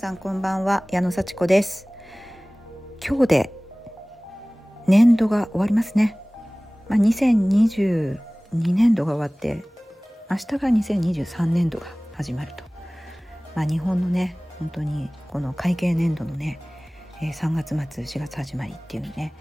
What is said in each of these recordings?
さんこんばんは矢野幸子です。今日で年度が終わりますね、まあ、2022年度が終わって明日が2023年度が始まると、まあ、日本のね本当にこの会計年度のね、え、3月末4月始まりっていうね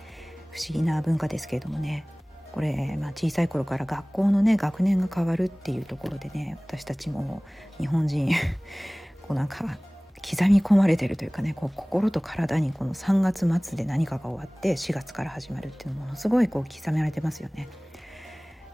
不思議な文化ですけれどもね。これ、まあ、小さい頃から学校のね学年が変わるっていうところでね私たちも日本人 こうなんか刻み込まれてるというかねこう心と体にこの3月末で何かが終わって4月から始まるっていうのものすごいこう刻められてますよね。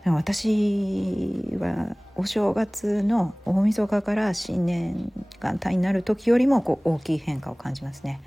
私はお正月の大晦日から新年元旦になる時よりもこう大きい変化を感じますね。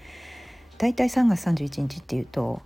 だいたい3月31日っていうと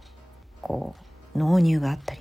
こう納入があったり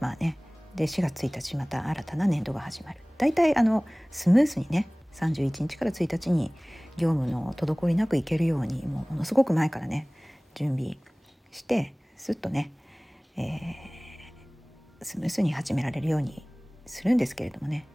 まあねで4月1日また新たな年度が始まるだいたいあのスムースにね31日から1日に業務の滞りなくいけるようにもうものすごく前からね準備してすっとね、えー、スムースに始められるようにするんですけれどもね、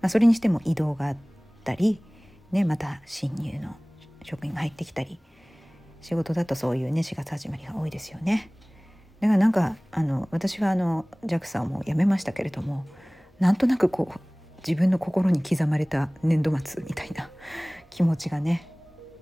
まあ、それにしても移動があったり、ね、また新入の職員が入ってきたり仕事だとそういうね4月始まりが多いですよね。だからなんかあの私はあの JAXA をもう辞めましたけれどもなんとなくこう自分の心に刻まれた年度末みたいな気持ちがね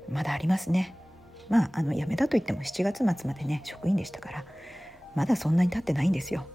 まだありますね。まああの辞めたといっても7月末までね職員でしたからまだそんなに経ってないんですよ。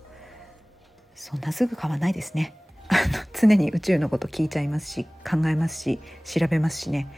そんなすぐ買わないですね。あの常に宇宙のこと聞いちゃいますし考えますし調べますしね、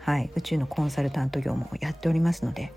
はい、宇宙のコンサルタント業もやっておりますので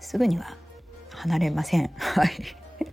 すぐには離れません。はい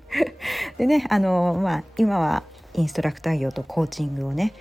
でねあの、まあ、今はインストラクター業とコーチングをね、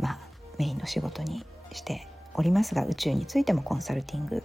まあ、メインの仕事にしておりますが宇宙についてもコンサルティング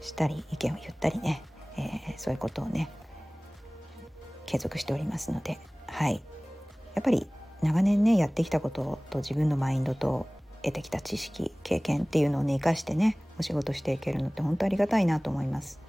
したり意見を言ったりね、えー、そういうことをね継続しておりますのではいやっぱり長年ねやってきたことと自分のマインドと得てきた知識経験っていうのをね生かしてねお仕事していけるのって本当ありがたいなと思います。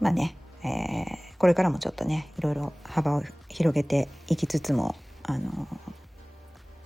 まあねえー、これからもちょっとねいろいろ幅を広げていきつつもあの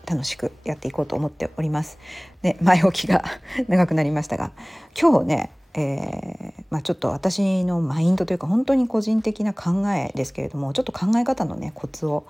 楽しくやっていこうと思っております。で前置きが 長くなりましたが今日ね、えー、まあ、ちょっと私のマインドというか本当に個人的な考えですけれどもちょっと考え方のねコツを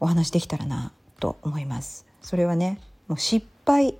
お話できたらなと思います。それはねもう失敗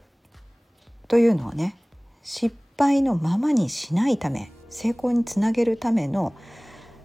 というのをね失敗のままにしないため成功につなげるための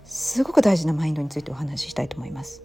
すごく大事なマインドについてお話ししたいと思います。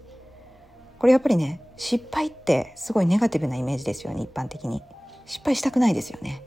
これやっぱりね失敗ってすごいネガティブなイメージですよね一般的に。失敗したくないですよね。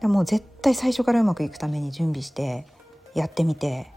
でも絶対最初からうまくいくために準備してやってみて。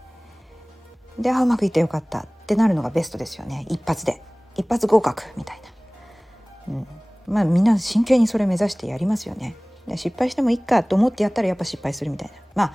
であうまくいってよかった。ってなるのがベストですよね。一発で。一発合格みたいな、うん、まあみんな真剣にそれ目指してやりますよね。で失敗してもいいかと思ってやったらやっぱ失敗するみたいな。まあ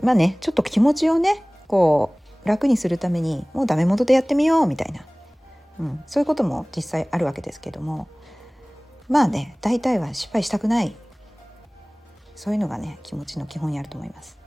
まあねちょっと気持ちをねこう楽にするためにもうダメ元でやってみようみたいな、うん、そういうことも実際あるわけですけども。まあね大体は失敗したくない。そういうのがね気持ちの基本にあると思います。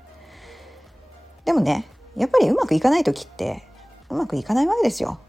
でもねやっぱりうまくいかない時ってうまくいかないわけですよ。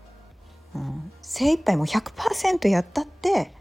うん、精一杯もう100%やったって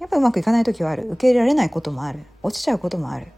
やっぱうまくいかない時はある。受け入れられないこともある。落ちちゃうこともある。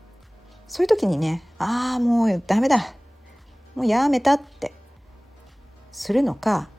そういう時にねああもうダメだ。もうやめたってするのか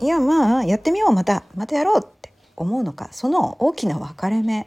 いやまあやってみようまたまたやろうって思うのかその大きな分かれ目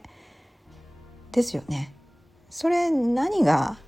ですよね。それ何が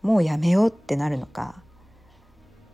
もうやめようってなるのか。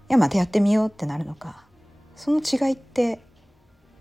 いやまたやってみようってなるのか。その違いって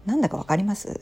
なんだか分かります？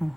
うん。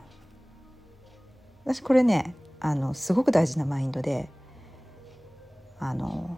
私これねあのすごく大事なマインドであの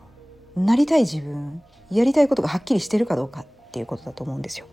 なりたい自分やりたいことがはっきりしてるかどうかっていうことだと思うんですよ。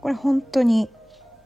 これ本当に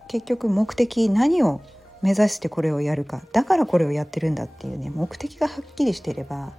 結局目的何を目指してこれをやるかだからこれをやってるんだっていうね目的がはっきりしていれば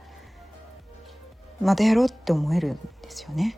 またやろうって思えるんですよね。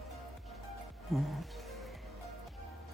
うん、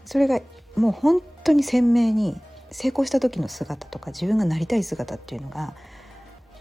それがもう本当に鮮明に成功した時の姿とか自分がなりたい姿っていうのが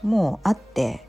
もうあって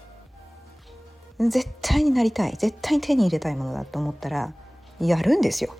絶対になりたい絶対に手に入れたいものだと思ったらやるんですよ。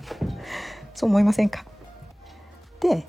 そう思いませんか？で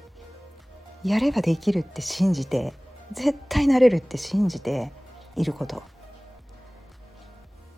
やればできるって信じて絶対なれるって信じていること。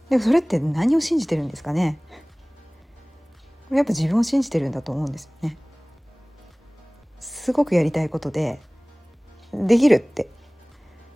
でもそれって何を信じてるんですかね？やっぱ自分を信じてるんだと思うんですよね。すごくやりたいことでできるって。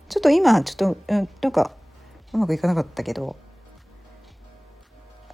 ちょっと今ちょっと、うん、なんかうまくいかなかったけど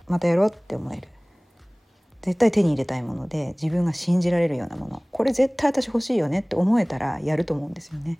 またやろうって思える絶対手に入れたいもので自分が信じられるようなものこれ絶対私欲しいよねって思えたらやると思うんですよね。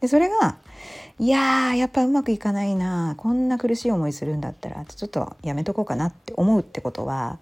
でそれがいやーやっぱうまくいかないなこんな苦しい思いするんだったらちょっとやめとこうかなって思うってことは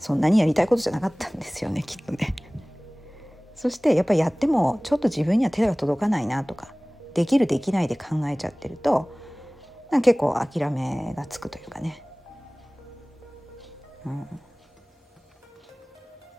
そんなにやりたいことじゃなかったんですよねきっとね。そしてやっぱりやってもちょっと自分には手が届かないなとかできるできないで考えちゃってると結構諦めがつくというかね。うん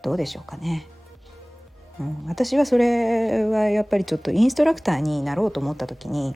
どうでしょうかね。うん、私はそれはやっぱりちょっとインストラクターになろうと思った時に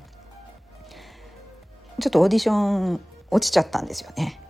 ちょっとオーディション落ちちゃったんですよね。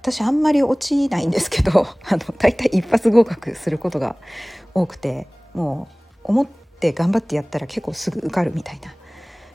私あんまり落ちないんですけど あの大体一発合格することが多くてもう思って頑張ってやったら結構すぐ受かるみたいな。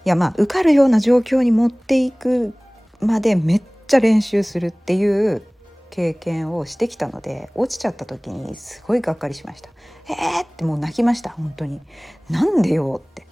いやまあ受かるような状況に持っていくまでめっちゃ練習するっていう経験をしてきたので落ちちゃった時にすごいがっかりしました。えーってもう泣きました本当に。なんでよって。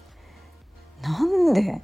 なんで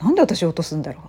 なんで私落とすんだろう。っ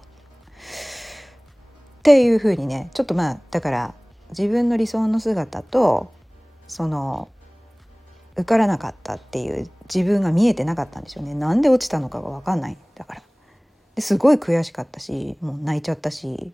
ていうふうにねちょっとまあだから自分の理想の姿とその受からなかったっていう自分が見えてなかったんでしょうね。なんで落ちたのかが分かんないだから。ですごい悔しかったしもう泣いちゃったし。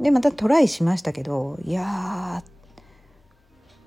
でまたトライしましたけどいや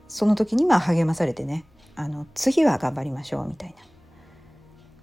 その時にまあ励まされてねあの次は頑張りましょうみたいな。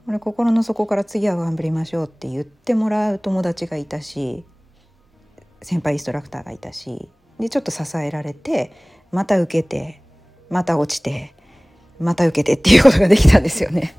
これ心の底から次は頑張りましょうって言ってもらう友達がいたし先輩インストラクターがいたしでちょっと支えられてまた受けてまた落ちてまた受けてっていうことができたんですよね。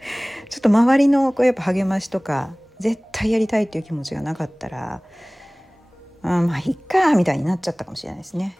ちょっと周りのこうやっぱ励ましとか絶対やりたいっていう気持ちがなかったらあまあいっかみたいになっちゃったかもしれないですね。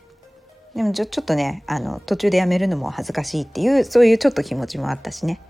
でもちょちょっとねあの途中でやめるのも恥ずかしいっていうそういうちょっと気持ちもあったしね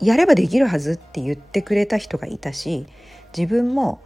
やればできるはずって言ってくれた人がいたし自分も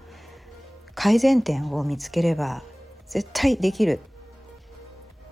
改善点を見つければ絶対できる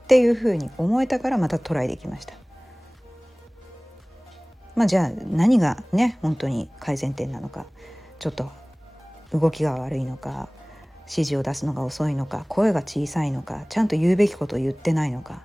っていうふうに思えたからまたトライできました。まあ、じゃあ何がね本当に改善点なのかちょっと動きが悪いのか指示を出すのが遅いのか声が小さいのかちゃんと言うべきことを言ってないのか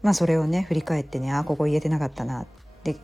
まあそれをね振り返ってねああここ言えてなかったなって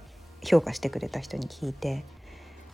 評価してくれた人に聞いて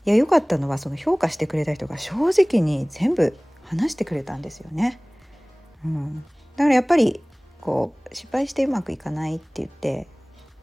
いや良かったのはその評価してくれた人が正直に全部話してくれたんですよね。うん、だからやっぱりこう失敗してうまくいかないって言って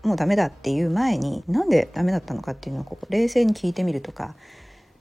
もうダメだっていう前になんでダメだったのかっていうのをこう冷静に聞いてみるとか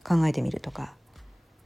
考えてみるとか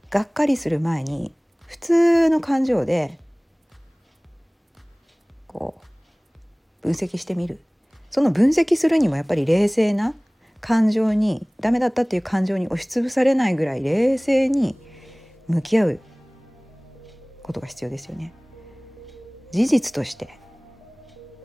がっかりする前に普通の感情でこう分析してみるその分析するにもやっぱり冷静な感情にダメだったっていう感情に押しつぶされないぐらい冷静に向き合うことが必要ですよね。事実として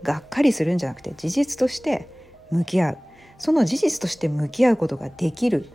がっかりするんじゃなくて事実として向き合う。その事実として向き合うことができる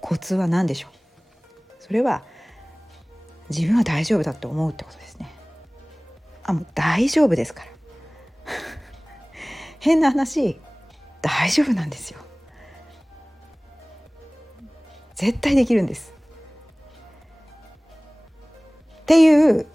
コツは何でしょう？それは自分は大丈夫だと思うってことですね。あもう大丈夫ですから。変な話大丈夫なんですよ。絶対できるんです。っていう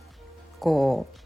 こう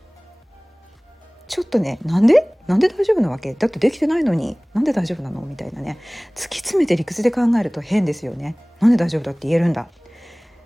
ちょっとねなんで？なんで大丈夫なわけ？だってできてないのになんで大丈夫なの？みたいなね。突き詰めて理屈で考えると変ですよね。なんで大丈夫だって言えるんだ？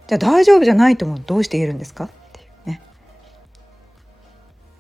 じゃあ大丈夫じゃないともどうして言えるんですか？っていうね。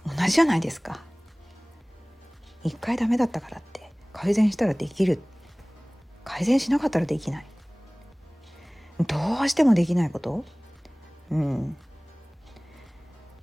同じじゃないですか。一回ダメだったからって改善したらできる。改善しなかったらできない。どうしてもできないこと？うん。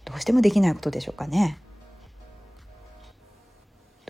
どうしてもできないことでしょうかね。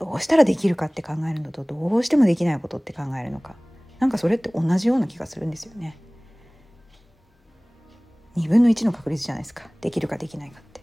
どうしたらできるかって考えるのとどうしてもできないことって考えるのかなんかそれって同じような気がするんですよね。2分の1の確率じゃないですかできるかできないかって。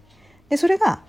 でそれが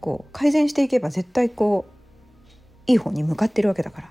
こう改善していけば絶対こういい方に向かってるわけだから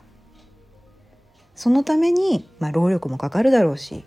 そのために、まあ、労力もかかるだろうし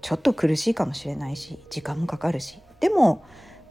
ちょっと苦しいかもしれないし時間もかかるしでも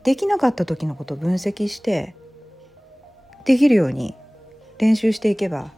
できなかった時のことを分析してできるように練習していけば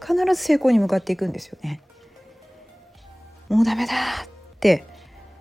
必ず成功に向かっていくんですよね。もうダメだって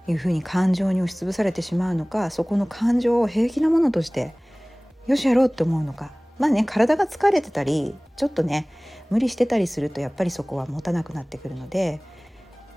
いうふうに感情に押しつぶされてしまうのかそこの感情を平気なものとしてよしやろうって思うのかまあね体が疲れてたりちょっとね無理してたりするとやっぱりそこは持たなくなってくるので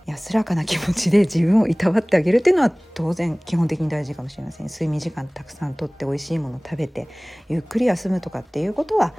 安らかな気持ちで自分をいたわってあげるっていうのは当然基本的に大事かもしれません睡眠時間たくさんとって美味しいもの食べてゆっくり休むとかっていうことは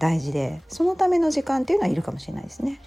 大事でそのための時間っていうのはいるかもしれないですね。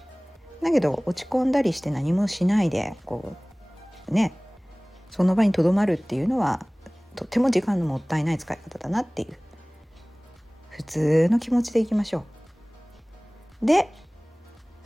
だけど落ち込んだりして何もしないでこうねその場にとどまるっていうのはとても時間のもったいない使い方だなっていう普通の気持ちでいきましょう。で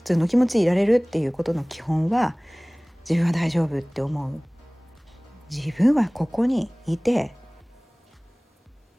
通の気持ちでいられるっていうことの基本は自分は大丈夫って思う。自分はここにいて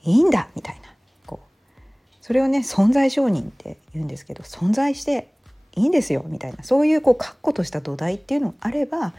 いいんだみたいな。こう。それをね存在承認って言うんですけど存在していいんですよみたいな。そういうこう確固とした土台っていうのがあれば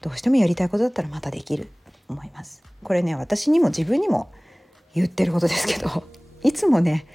どうしてもやりたいことだったらまたできると思います。これね私にも自分にも言ってることですけどいつもね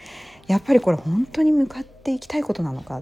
やっぱりこれ本当に向かっていきたいことなのか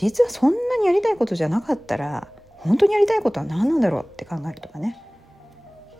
実はそんなにやりたいことじゃなかったら本当にやりたいことは何なんだろうって考えるとかね。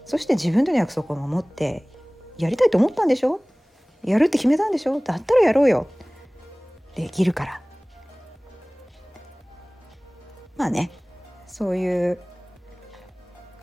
そして自分との約束を守ってやりたいと思ったんでしょ？やるって決めたんでしょ？だったらやろうよ。できるから。まあねそういう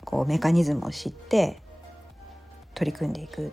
こうメカニズムを知って取り組んでいく。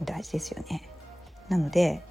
大事ですよね。なので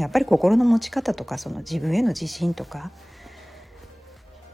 やっぱり心の持ち方とかその自分への自信とか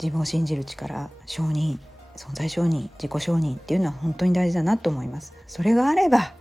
自分を信じる力承認存在承認自己承認っていうのは本当に大事だなと思います。それがあれば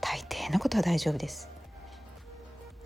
大抵のことは大丈夫です。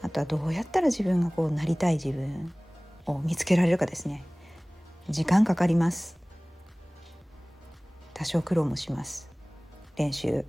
あとはどうやったら自分がこうなりたい自分を見つけられるかですね。時間かかります。多少苦労もします。練習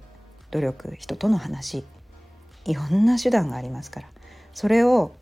努力人との話いろんな手段がありますから。それを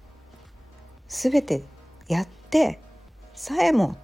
全てやってさえも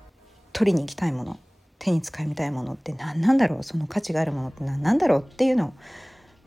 取りに行きたいもの手に使いみたいものって何なんだろうその価値があるものって何なんだろうっていうのを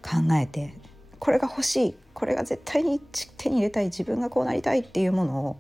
考えてこれが欲しいこれが絶対に手に入れたい自分がこうなりたいっていうものを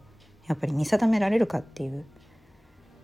やっぱり見定められるかっていう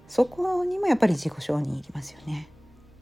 そこにもやっぱり自己承認いきますよね。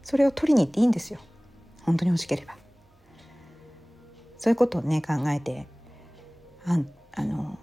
それを取りに行っていいんですよ。本当に欲しければ。そういうことをね考えてああの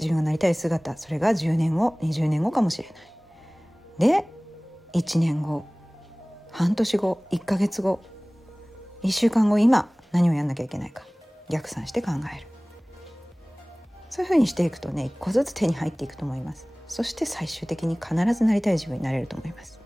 自分がなりたい姿それが10年後20年後かもしれない。で1年後半年後1ヶ月後1週間後今何をやんなきゃいけないか逆算して考える。そういうふうにしていくとね一個ずつ手に入っていくと思います。そして最終的に必ずなりたい自分になれると思います。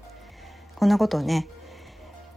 こんなことをね、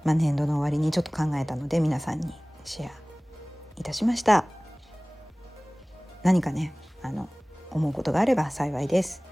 まあ、年度の終わりにちょっと考えたので皆さんにシェアいたしました。何かねあの思うことがあれば幸いです。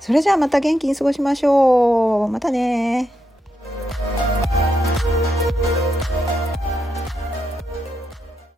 それじゃあまた元気に過ごしましょう。またね